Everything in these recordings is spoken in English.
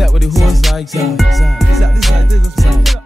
step with the horse like Zag, Zag, Zag, this like Zag.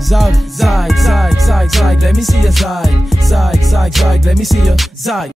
Zag, Zag, Zag, Zag, Zag, let me see your Zag, Zag, Zag, Zag, let me see your Zag.